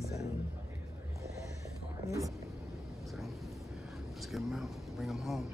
So, yes. So let's get him out, bring him home.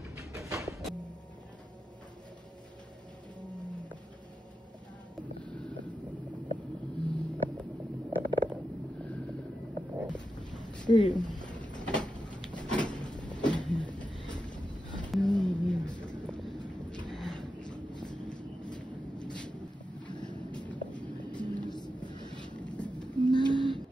Period.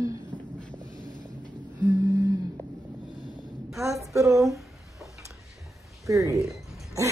Hmm. Hmm. Hospital. Period.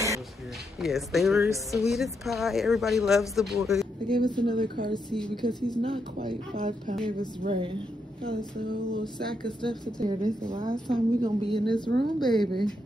Yes, they were sweet as pie. Everybody loves the boy. They gave us another car seat because he's not quite five pounds. They us Ray. Got us a little sack of stuff to take. This is the last time we gonna be in this room, baby.